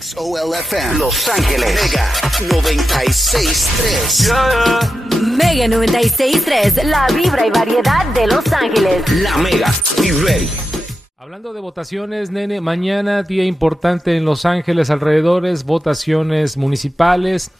XOLFM Los Ángeles Mega 96.3 Mega 96.3, la vibra y variedad de Los Ángeles. La Mega, be ready. Hablando de votaciones, nene, mañana día importante en Los Ángeles, alrededores, votaciones municipales.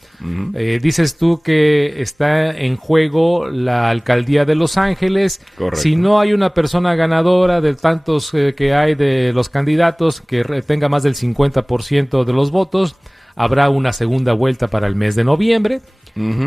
Eh, dices tú que está en juego la alcaldía de Los Ángeles. Correcto. Si no hay una persona ganadora de tantos eh, que hay de los candidatos que tenga más del 50% de los votos, habrá una segunda vuelta para el mes de noviembre.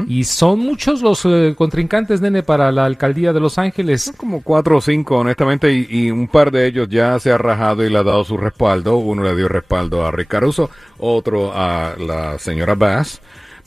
Y son muchos los eh, contrincantes, nene, para la alcaldía de Los Ángeles. Como cuatro o cinco, honestamente, y, y un par de ellos ya se ha rajado y le ha dado su respaldo. Uno le dio respaldo a Rick Caruso, otro a la señora Bass.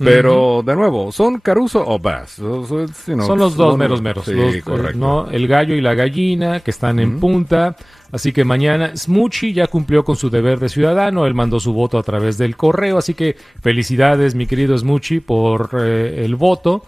Pero, de nuevo, ¿son Caruso o Bass? So- so it's, you know, Son los dos one- meros meros. Sí, los, eh, correcto. ¿no? El gallo y la gallina que están en punta. Así que mañana Smoochie ya cumplió con su deber de ciudadano. Él mandó su voto a través del correo. Así que felicidades, mi querido Smoochie, por eh, el voto.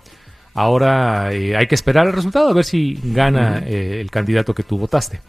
Ahora eh, hay que esperar el resultado a ver si gana eh, el candidato que tú votaste.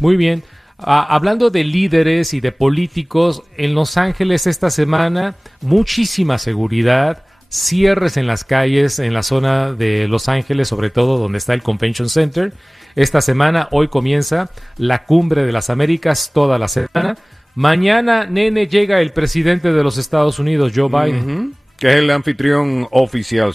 Muy bien. Ah, hablando de líderes y de políticos, en Los Ángeles esta semana muchísima seguridad, cierres en las calles en la zona de Los Ángeles, sobre todo donde está el Convention Center. Esta semana, hoy comienza la cumbre de las Américas, toda la semana. Mañana, nene, llega el presidente de los Estados Unidos, Joe Biden. Que es el anfitrión oficial,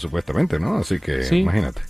supuestamente, ¿no? Así que, Sí. imagínate.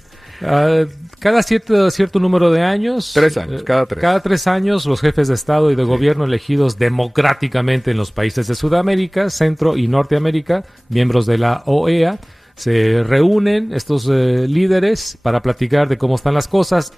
Ah, cada cierto, cierto número de años. Tres años, eh, cada tres. Cada tres años, los jefes de Estado y de gobierno elegidos democráticamente en los países de Sudamérica, Centro y Norteamérica, miembros de la OEA, se reúnen estos eh, líderes para platicar de cómo están las cosas.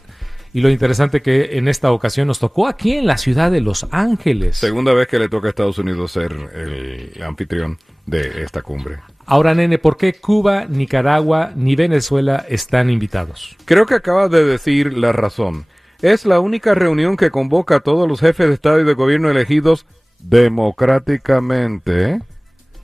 Y lo interesante que en esta ocasión nos tocó aquí en la ciudad de Los Ángeles. Segunda vez que le toca a Estados Unidos ser el anfitrión de esta cumbre. Ahora, nene, ¿por qué Cuba, Nicaragua ni Venezuela están invitados? Creo que acabas de decir la razón. Es la única reunión que convoca a todos los jefes de Estado y de gobierno elegidos democráticamente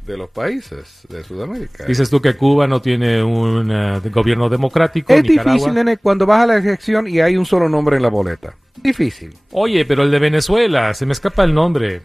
de los países de Sudamérica. Dices tú que Cuba no tiene un eh, gobierno democrático. es Nicaragua. difícil, nene, cuando vas a la elección y hay un solo nombre en la boleta. Difícil. Oye, pero el de Venezuela, se me escapa el nombre.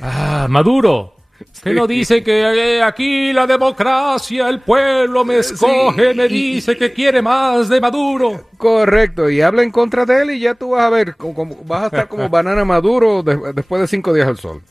Ah, Maduro. Que no dice que eh, aquí la democracia, el pueblo me escoge, me dice que quiere más de Maduro. Correcto, y habla en contra de él y ya tú vas a ver, como, como- vas a estar como banana maduro de- después de cinco días al sol.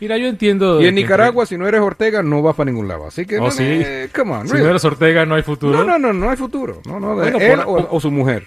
Mira, yo entiendo. Y en que- Nicaragua, si no eres Ortega, no vas para ningún lado. Así que, Oh, nene, sí. come on, Si really. no eres Ortega, no hay futuro. no, no, no, no hay futuro. No, no, de Bueno, él por- o, o su mujer.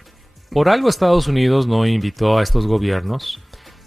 Por algo Estados Unidos no invitó a estos gobiernos.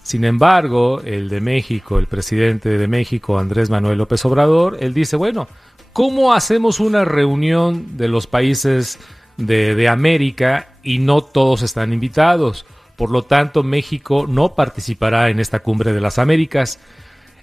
Sin embargo, el de México, el presidente de México, Andrés Manuel López Obrador, él dice, bueno, ¿cómo hacemos una reunión de los países de, de América y no todos están invitados? Por lo tanto, México no participará en esta cumbre de las Américas.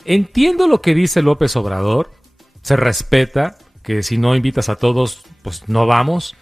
Entiendo lo que dice López Obrador, se respeta que si no invitas a todos, pues no vamos.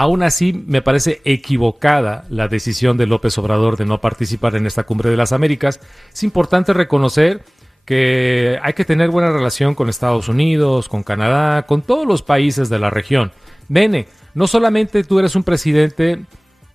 Aún así, me parece equivocada la decisión de López Obrador de no participar en esta cumbre de las Américas. Es importante reconocer que hay que tener buena relación con Estados Unidos, con Canadá, con todos los países de la región. Bene, no solamente tú eres un presidente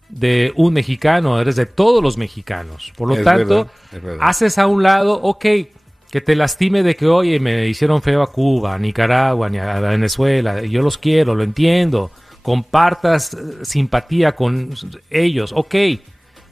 de un mexicano, eres de todos los mexicanos. Por lo Es tanto, verdad, es verdad. haces a un lado, ok, que te lastime de que, oye, me hicieron feo a Cuba, a Nicaragua, ni a Venezuela, yo los quiero, lo entiendo, compartas eh, simpatía con ellos, ok,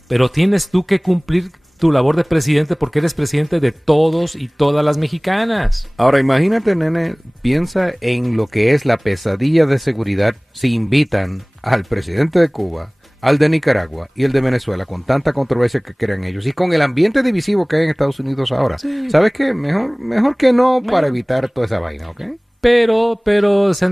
pero tienes tú que cumplir tu labor de presidente porque eres presidente de todos y todas las mexicanas. Ahora imagínate, nene, piensa en lo que es la pesadilla de seguridad si invitan al presidente de Cuba, al de Nicaragua y el de Venezuela con tanta controversia que crean ellos y con el ambiente divisivo que hay en Estados Unidos ahora. ¿Sabes qué? Mejor, mejor que no para evitar toda esa vaina, ¿ok? Pero, pero se han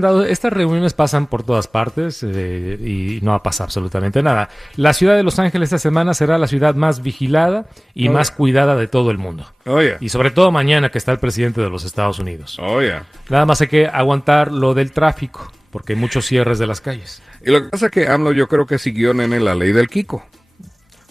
dado, estas reuniones pasan por todas partes eh, y no va a pasar absolutamente nada. La ciudad de Los Ángeles esta semana será la ciudad más vigilada y Oh, más yeah. cuidada de todo el mundo. Oye, Y sobre todo mañana que está el presidente de los Estados Unidos. oye. Nada más hay que aguantar lo del tráfico, porque hay muchos cierres de las calles. Y lo que pasa es que AMLO yo creo que siguió, nene, la ley del Kiko.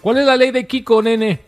¿Cuál es la ley de Kiko, nene?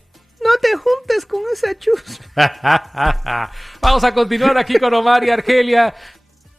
No te juntes con esa chus. Vamos a continuar aquí con Omar y Argelia.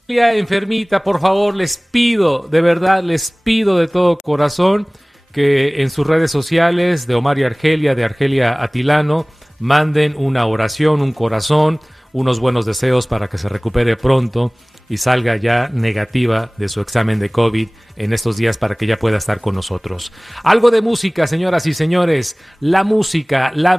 Argelia, enfermita, por favor, les pido, de verdad, les pido de todo corazón que en sus redes sociales de Omar y Argelia, de Argelia Atilano, manden una oración, un corazón, unos buenos deseos para que se recupere pronto y salga ya negativa de su examen de COVID en estos días para que ya pueda estar con nosotros. Algo de música, señoras y señores. La música, la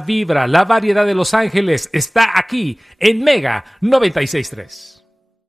vibra, la variedad de Los Ángeles está aquí en Mega 963.